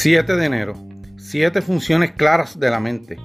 7 de enero. Siete funciones claras de la mente.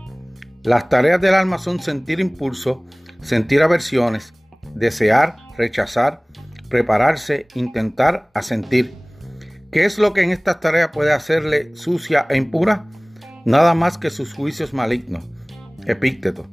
Las tareas del alma son sentir impulso, sentir aversiones, desear, rechazar, prepararse, intentar, asentir. ¿Qué es lo que en estas tareas puede hacerle sucia e impura? Nada más que sus juicios malignos. Epícteto.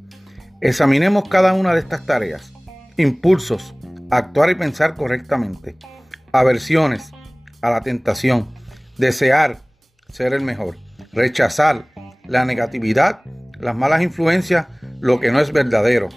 Examinemos cada una de estas tareas. Impulsos, actuar y pensar correctamente. Aversiones a la tentación. Desear, ser el mejor. Rechazar la negatividad, las malas influencias, lo que no es verdadero.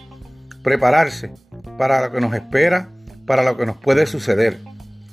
Prepararse para lo que nos espera, para lo que nos puede suceder.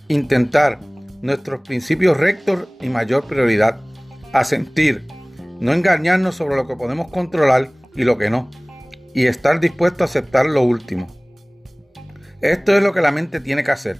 Intentar nuestros principios rectos y mayor prioridad. Asentir, no engañarnos sobre lo que podemos controlar y lo que no. Y estar dispuesto a aceptar lo último. Esto es lo que la mente tiene que hacer.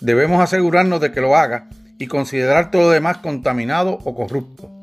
Debemos asegurarnos de que lo haga y considerar todo lo demás contaminado o corrupto.